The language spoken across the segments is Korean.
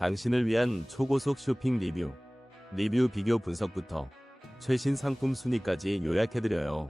당신을 위한 초고속 쇼핑 리뷰. 리뷰 비교 분석부터 최신 상품 순위까지 요약해드려요.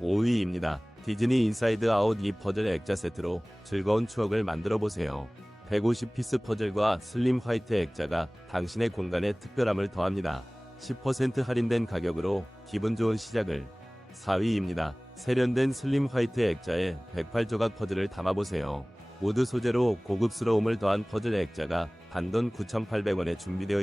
5위입니다. 디즈니 인사이드 아웃 이 퍼즐 액자 세트로 즐거운 추억을 만들어 보세요. 150피스 퍼즐과 슬림 화이트 액자가 당신의 공간에 특별함을 더합니다. 10% 할인된 가격으로 기분 좋은 시작을. 4위입니다. 세련된 슬림 화이트 액자에 108조각 퍼즐을 담아보세요. 우드 소재로 고급스러움을 더한 퍼즐 액자가 단돈 9,800원에 준비되어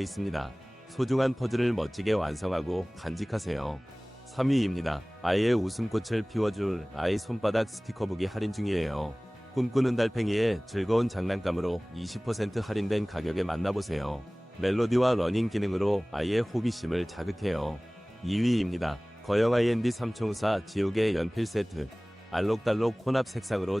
있습니다. 소중한 퍼즐을 멋지게 완성하고 간직하세요. 3위입니다. 아이의 웃음꽃을 피워줄 아이 손바닥 스티커북이 할인 중이에요. 꿈꾸는 달팽이의 즐거운 장난감으로 20% 할인된 가격에 만나보세요. 멜로디와 러닝 기능으로 아이의 호기심을 자극해요. 2위입니다. 거영 I&D 삼총사 지우개 연필 세트. 알록달록 혼합 색상으로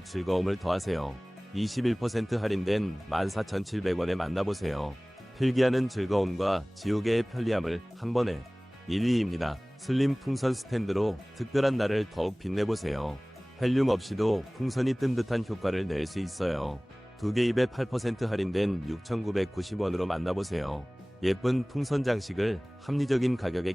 즐거움을 더하세요. 21% 할인된 14,700원에 만나보세요. 필기하는 즐거움과 지우개의 편리함을 한 번에 1위입니다. 슬림 풍선 스탠드로 특별한 날을 더욱 빛내보세요. 헬륨 없이도 풍선이 뜬 듯한 효과를 낼 수 있어요. 두 개 입에 8% 할인된 6,990원으로 만나보세요. 예쁜 풍선 장식을 합리적인 가격에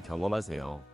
경험하세요.